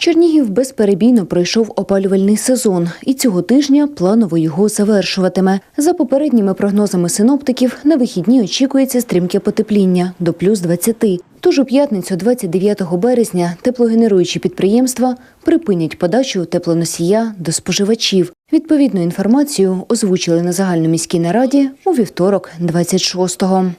Чернігів безперебійно пройшов опалювальний сезон, і цього тижня планово його завершуватиме. За попередніми прогнозами синоптиків, на вихідні очікується стрімке потепління до плюс 20. Тож у п'ятницю, 29 березня, теплогенеруючі підприємства припинять подачу теплоносія до споживачів. Відповідну інформацію озвучили на загальноміській нараді у вівторок, 26-го.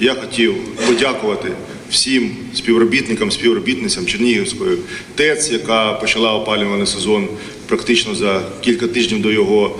Я хотів подякувати всім співробітникам, співробітницям Чернігівської ТЕЦ, яка почала опалювальний сезон практично за кілька тижнів до його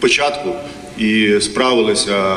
початку. І справилися,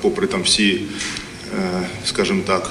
попри там всі, е, скажімо так,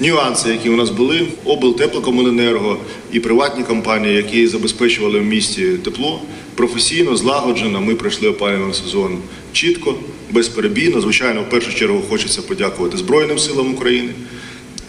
нюанси, які у нас були, облтеплокомуненерго і приватні компанії, які забезпечували в місті тепло, професійно, злагоджено. Ми пройшли опалювальний сезон чітко, безперебійно. Звичайно, в першу чергу хочеться подякувати Збройним силам України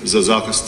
за захист,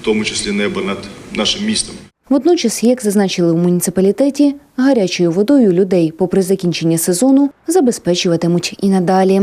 в тому числі неба над нашим містом. Водночас, як зазначили у муніципалітеті, гарячою водою людей, попри закінчення сезону, забезпечуватимуть і надалі.